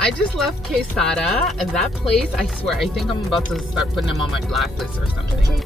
I just left Quesada, and that place, I swear, I think I'm about to start putting them on my blacklist or something.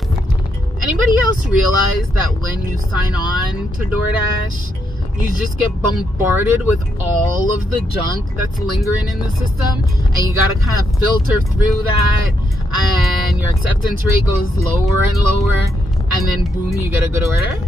Anybody else realize that when you sign on to DoorDash, you just get bombarded with all of the junk that's lingering in the system, and you gotta kind of filter through that, and your acceptance rate goes lower and lower, and then boom, you get a good order?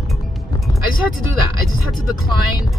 I just had to do that. I just had to decline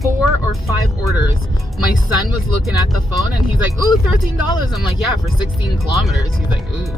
four or five orders. My son was looking at the phone and he's like, ooh, $13. I'm like, yeah, for 16 kilometers. He's like, ooh.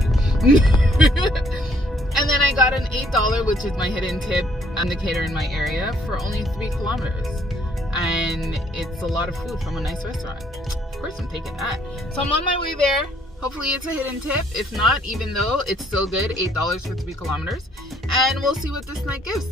and then I got an $8, which is my hidden tip indicator in my area, for only three kilometers. And it's a lot of food from a nice restaurant. Of course, I'm taking that. So I'm on my way there. Hopefully it's a hidden tip. If not, even though it's still good, $8 for three kilometers. And we'll see what this night gives.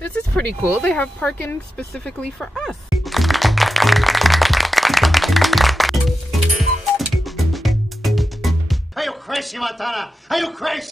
This is pretty cool. They have parking specifically for us. Are you crazy, Montana? Are you crazy?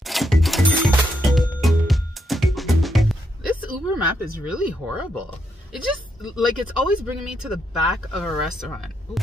This Uber map is really horrible. It just, like, it's always bringing me to the back of a restaurant. Ooh.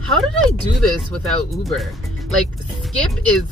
How did I do this without Uber? Like, Skip is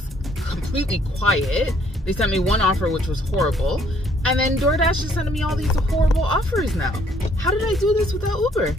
completely quiet they sent me one offer which was horrible. And then DoorDash is sending me all these horrible offers now. How did I do this without Uber?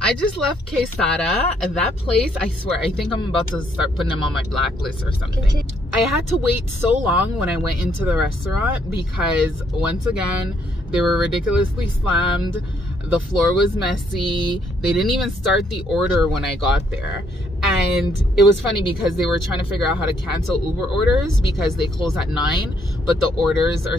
I just left Quesada. That place, I swear, I think I'm about to start putting them on my blacklist or something. I had to wait so long when I went into the restaurant because once again, they were ridiculously slammed the floor was messy. They didn't even start the order when I got there. And it was funny because they were trying to figure out how to cancel Uber orders because they close at 9, but the orders are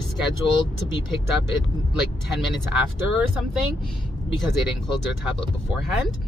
scheduled to be picked up at like 10 minutes after or something because they didn't close their tablet beforehand.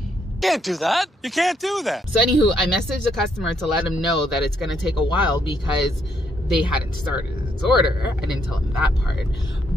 Can't do that. You can't do that. So anywho, I messaged the customer to let him know that it's going to take a while because they hadn't started his order. I didn't tell him that part.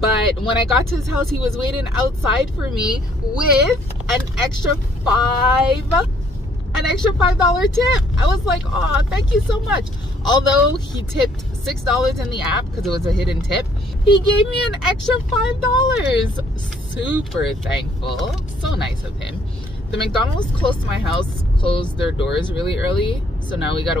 But when I got to his house, he was waiting outside for me with an extra five, an extra five dollar tip. I was like, oh, thank you so much. Although he tipped six dollars in the app because it was a hidden tip, he gave me an extra five dollars. Super thankful. So nice of him. The McDonald's close to my house closed their doors really early, so now we gotta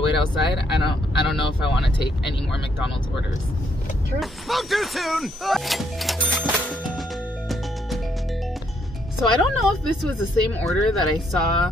wait outside. I don't I don't know if I want to take any more McDonald's orders. Spoke too soon! So I don't know if this was the same order that I saw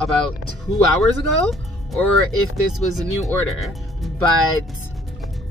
about two hours ago or if this was a new order, but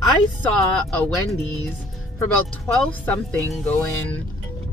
I saw a Wendy's for about 12 something going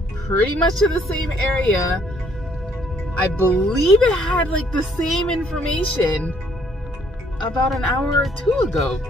pretty much to the same area. I believe it had like the same information about an hour or two ago.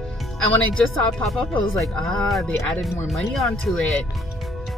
And when I just saw it pop up, I was like, ah, they added more money onto it.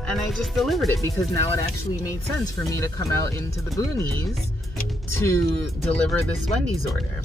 And I just delivered it because now it actually made sense for me to come out into the boonies to deliver this Wendy's order.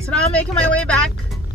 So now I'm making my way back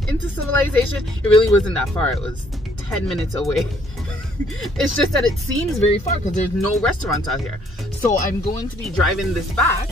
into civilization. It really wasn't that far. It was 10 minutes away. it's just that it seems very far because there's no restaurants out here. So I'm going to be driving this back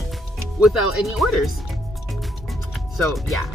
without any orders. So yeah,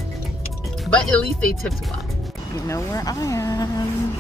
but at least they tipped well. You know where I am.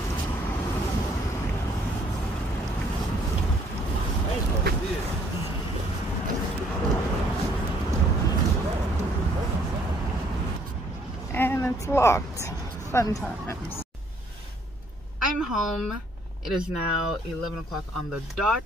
And it's locked. Fun times. I'm home. It is now 11 o'clock on the dot.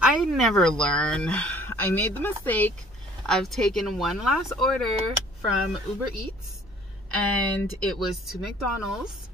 I never learn. I made the mistake. I've taken one last order from Uber Eats and it was to McDonald's,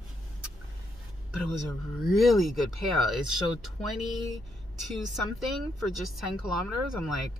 but it was a really good payout. It showed 22 something for just 10 kilometers. I'm like,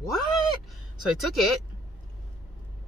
what? So I took it.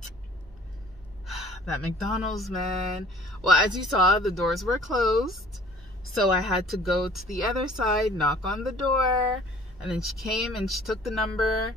That McDonald's, man. Well, as you saw, the doors were closed. So I had to go to the other side, knock on the door, and then she came and she took the number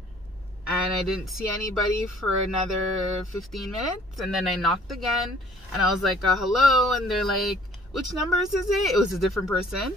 and I didn't see anybody for another 15 minutes and then I knocked again and I was like uh, hello and they're like which numbers is it? It was a different person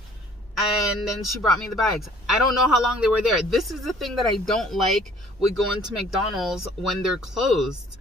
and then she brought me the bags. I don't know how long they were there. This is the thing that I don't like with going to McDonald's when they're closed.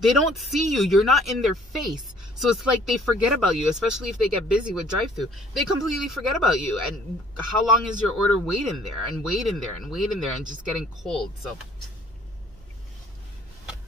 They don't see you. You're not in their face So it's like they forget about you, especially if they get busy with drive through. They completely forget about you. And how long is your order waiting there and waiting there and waiting there and just getting cold? So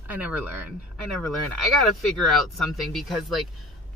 I never learn. I never learn. I gotta figure out something because like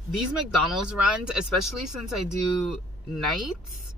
these McDonald's runs, especially since I do nights,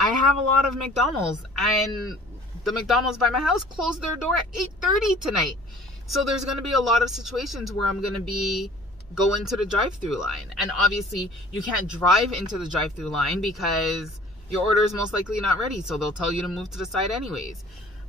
I have a lot of McDonald's and the McDonald's by my house closed their door at 8:30 tonight. So there's going to be a lot of situations where I'm going to be going into the drive-through line. And obviously, you can't drive into the drive-through line because your order is most likely not ready, so they'll tell you to move to the side anyways.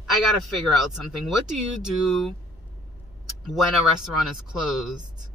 I got to figure out something. What do you do when a restaurant is closed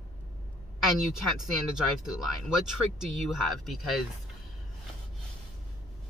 and you can't stay in the drive-through line? What trick do you have because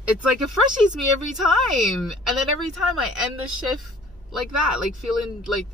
it's like it freshies me every time. And then every time I end the shift like that, like feeling like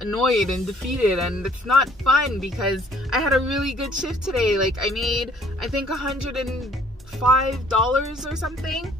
annoyed and defeated and it's not fun because I had a really good shift today. Like I made I think $105 or something.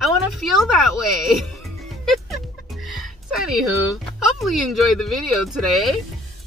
I want to feel that way. so anywho, hopefully you enjoyed the video today.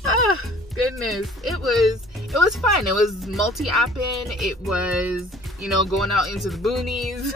Ah, goodness. It was it was fun. It was multi-apping. It was you know, going out into the boonies.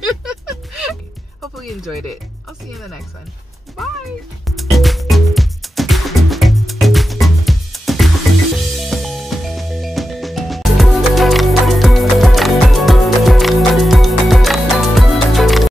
Hopefully you enjoyed it. I'll see you in the next one. Bye.